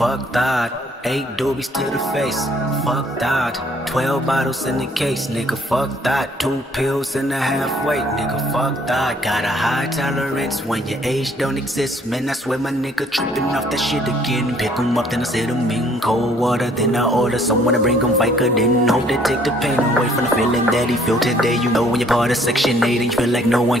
Fuck that. Eight doobies to the face, fuck that. Twelve bottles in the case, nigga, fuck that. Two pills in the halfway, nigga, fuck that. Got a high tolerance when your age don't exist. Man, I swear my nigga tripping off that shit again. Pick 'em up, then I sit 'em in cold water. Then I order someone to bring 'em Vica. Then hope they take the pain away from the feeling that he feel today. You know when you're part of Section 8 and you feel like no one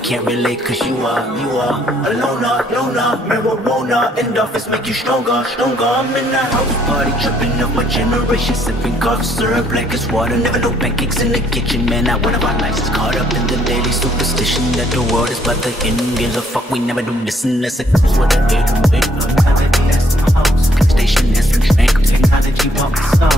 can't relate. Cause you are, you are a loner, loner. Marijuana endorphins make you stronger, stronger. I'm in the house party, tripping up my generation. Sipping cough syrup black as water. Never no pancakes in the kitchen, man. Not one of our lives is caught up in the daily superstition that the world is but the end. Gives a fuck, we never do this unless it comes with a big big mentality. That's my house. Station has been drank, technology pump so.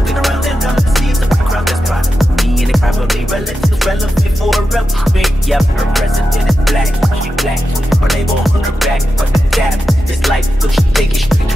Looking around and down, see the crowd that's proud me and it probably relatives relevant for a referee. Yep, her president is black, she black. Her label on her back, but the dab is like, look, she take it straight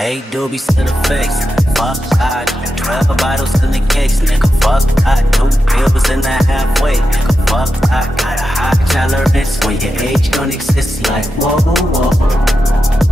Eight doobies to the face, fuck God. Twelve bottles in the case, nigga, fuck God. Two pills in the halfway, nigga, fuck God. Got a high tolerance when your age don't exist. Like whoa, whoa, whoa, whoa,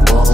whoa.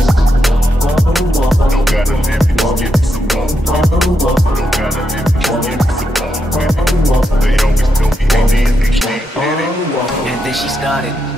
whoa. Don't gotta live it, just give me some more. Don't gotta live it, just give me some more. They always tell me ADHD, did it? And then she started.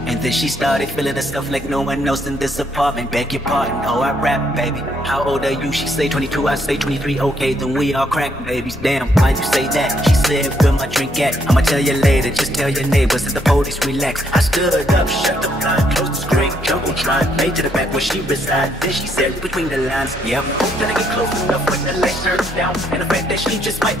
And then she started feeling herself like no one else in this apartment. Beg your pardon, oh I rap, baby. How old are you? She say 22, I say 23. Okay, then we all crack babies. Damn, why'd you say that? She said, where my drink at? I'ma tell you later. Just tell your neighbors that the police relax. I stood up, shut the blind, closed the screen, jungle trying, made to the back where she reside. Then she said between the lines, yeah, I'm hoping to get close enough when the lights turn down. And the fact that she just might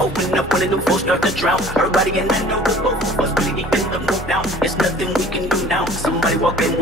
open up when the new folks start to drown. Her body and I know that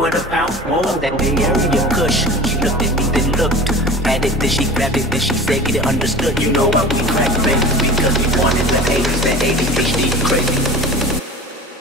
Somebody walk in with a pound. Oh, that Bay Area kush. She looked at me, then looked. Had it, then she grabbed it, then she said, get it understood. You know why we crack baby because we wanted the 80s, that ADHD crazy.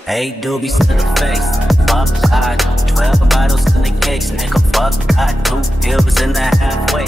Eight doobies to the face, fuck God. Twelve bottles in the case, nigga, fuck God. Two pills in the halfway,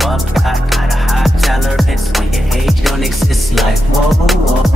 fuck God. Got a high tolerance when your age don't exist. Like whoa, whoa,